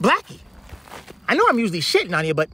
Blackie, I know I'm usually shitting on you, but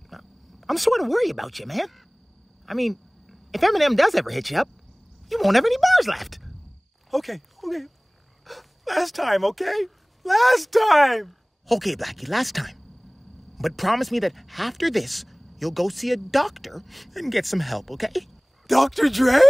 I'm sort of worried about you, man. I mean, if Eminem does ever hit you up, you won't have any bars left. Okay, okay. Last time, okay? Last time! Okay, Blackie, last time. But promise me that after this, you'll go see a doctor and get some help, okay? Dr. Dre?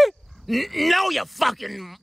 N- no, you fucking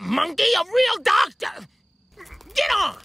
monkey, a real doctor! Get on!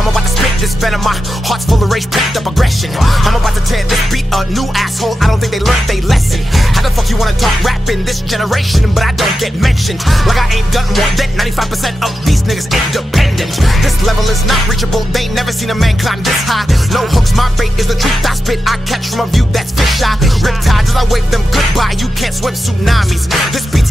I'm about to spit this venom. My heart's full of rage, pent up aggression. I'm about to tear this beat a new asshole. I don't think they learned they lesson. How the fuck you wanna talk rap in this generation, but I don't get mentioned? Like I ain't done more than 95% of these niggas independent. This level is not reachable. They ain't never seen a man climb this high. No hooks, my bait is the truth I spit. I catch from a view that's fish eye. Riptides as I wave them goodbye. You can't swim tsunamis. This beat's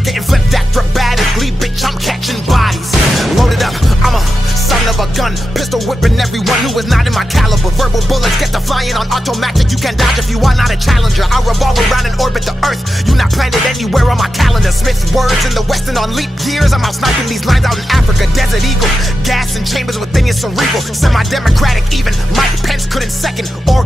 getting flipped acrobatically, bitch. I'm catching bodies. Loaded up, I'm a son of a gun. Pistol whipping everyone who is not in my caliber. Verbal bullets get to flying on automatic. You can dodge if you are not a challenger. I revolve around and orbit the earth. You not planted anywhere on my calendar. Smith's words in the west and on leap years. I'm out sniping these lines out in Africa. Desert Eagle, gas and chambers within your cerebral. Semi-democratic, even Mike Pence couldn't second or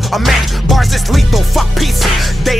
amend. Bars this lethal, fuck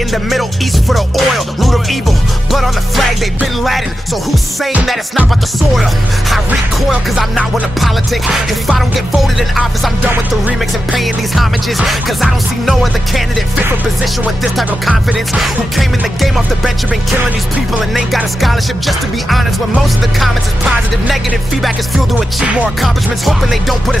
in the Middle East for the oil. Root of evil, blood on the flag. they've been Latin. So who's saying that it's not about the soil? I recoil cause I'm not one to politic. If I don't get voted in office, I'm done with the remix and paying these homages. Cause I don't see no other candidate fit for position with this type of confidence. Who came in the game off the bench and been killing these people and ain't got a scholarship. Just to be honest, when most of the comments is positive, negative feedback is fuel to achieve more accomplishments. Hoping they don't put a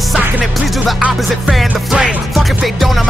sock in it. Please do the opposite, fan the flame. Fuck if they don't, I'ma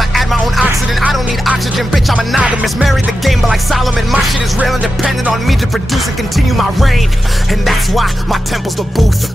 real and dependent on me to produce and continue my reign. And that's why my temple's the booth.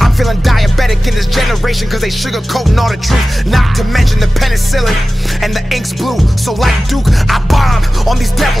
I'm feeling diabetic in this generation cause they sugarcoating all the truth. Not to mention the penicillin and the ink's blue. So like Duke, I bomb on these devils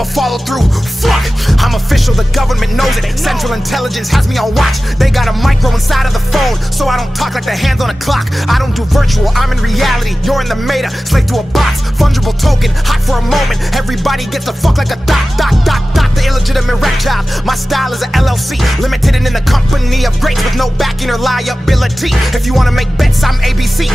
never follow through. Fuck, I'm official, the government knows it. Central intelligence has me on watch. They got a micro inside of the phone, so I don't talk like the hands on a clock. I don't do virtual, I'm in reality. You're in the meta, slave to a box, fungible token, hot for a moment. Everybody gets to fuck like a dot, dot, dot. The illegitimate rap child. My style is an LLC, limited and in the company of greats with no backing or liability. If you wanna make bets, I'm ABC.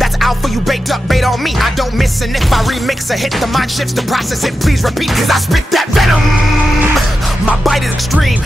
That's alpha, you baked up, bait on me. I don't miss, and if I remix a hit, the mind shifts to process it. Please repeat, cause I spit that venom. My bite is extreme.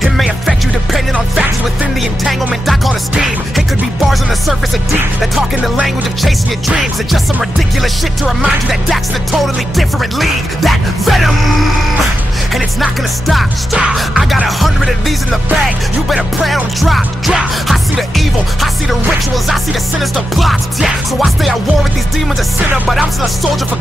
It may affect you depending on factors within the entanglement I call a scheme. It could be bars on the surface of deep that talk in the language of chasing your dreams. It's just some ridiculous shit to remind you that Dax is a totally different league. That venom! And it's not gonna stop. Stop. I got a hundred of these in the bag. You better pray I don't drop. Drop. I see the evil. I see the rituals. I see the sinister plots. Yeah. So I stay at war with these demons, a sinner, but I'm still a soldier for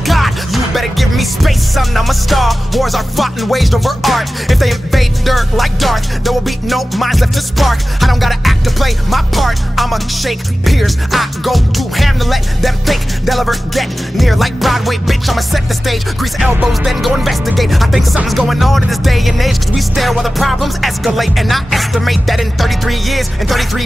God. You better give me space, son. I'm a star. Wars are fought and waged over art. If they invade dirt like Darth, there will be no minds left to spark. I don't gotta act to play my part. I'ma shake peers. I go to ham to let them think they'll ever get near like Broadway. Bitch, I'ma set the stage. Grease elbows, then go investigate. I think something's going on in this day and age. Cause we stare while the problems escalate. And I estimate that in 33 years, in 33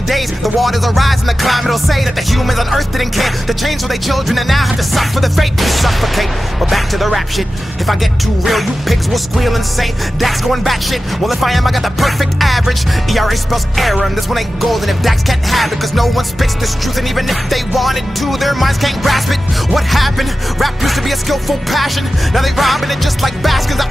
days, the waters will rise and the climate will say that the humans on earth didn't care to change for their children and now have to suffer the fate to suffocate. But back to the rap shit. If I get too real, you pigs will squeal and say, Dax going batshit. Well, if I am, I got the perfect average. ERA spells error, and this one ain't golden if Dax can't have it. Cause no one spits this truth, and even if they wanted to, their minds can't grasp it. What happened? Rap used to be a skillful passion. Now they robbing it just like baskets. The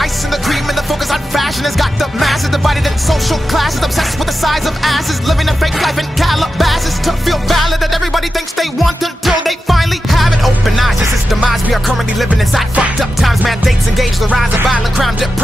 ice and the cream and the focus on fashion has got the masses divided in social classes. Obsessed with the size of asses, living a fake life in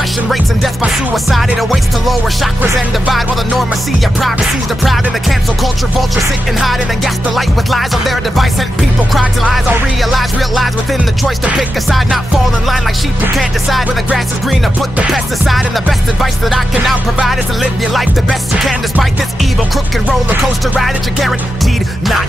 depression rates, and deaths by suicide. It awaits to lower chakras and divide while the normacy of privacy's deprived in the cancel culture. Vulture sit and hide and then gas the light with lies on their device. And people cry till eyes all realize, realize within the choice to pick a side, not fall in line like sheep who can't decide when the grass is greener. Put the pesticide and the best advice that I can now provide is to live your life the best you can despite this evil crooked roller coaster ride that you're guaranteed not